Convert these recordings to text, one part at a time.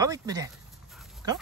Kom hit med den. Kom.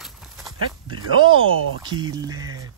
Bra kille.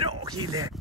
Bra kille.